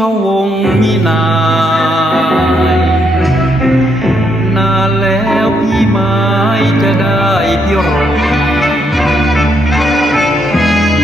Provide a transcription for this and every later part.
พวงมีนายนานแล้วพี่ไม้จะได้พี่รม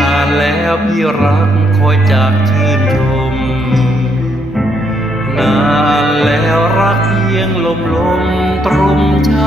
นานแล้วพี่รักคอยจากชื่นชม นานแล้วรักเพียงลมลมตรมชา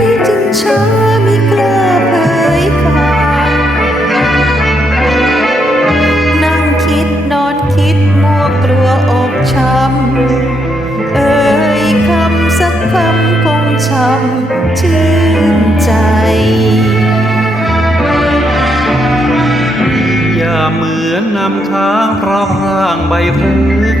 ใบพลึก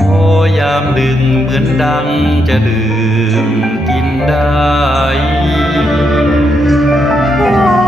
พอยามดึงเหมือนดังจะดื่มกินได้พอ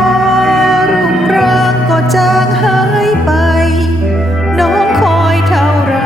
รุ่งร่างก็จางหายไป น้องคอยเท่าไร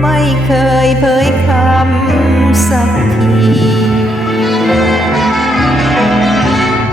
ไม่เคยเผยคำสักที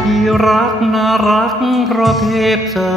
ที่รักน่ารักเพราะเทพเสริ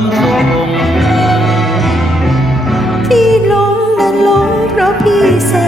มทรง ร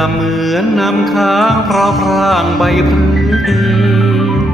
าเหมือนนำค้างเพราะพรางใบพลึก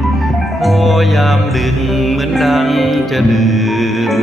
พอยามดึงเหมือนดังจะดื่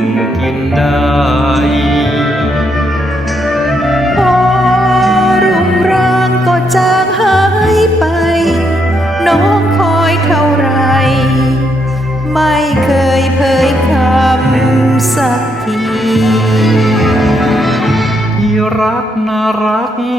มกินได้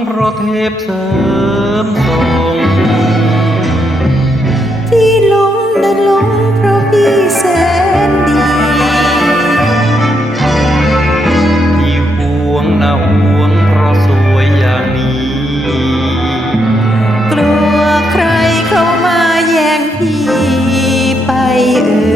พระเทพเสริมทรงที่ล้มดันล้มเพราะพี่แสนดีที่ห่วงนะห่วงเพราะสวยอย่างนี้ กลัวใครเข้ามาแย่งพี่ไปเออ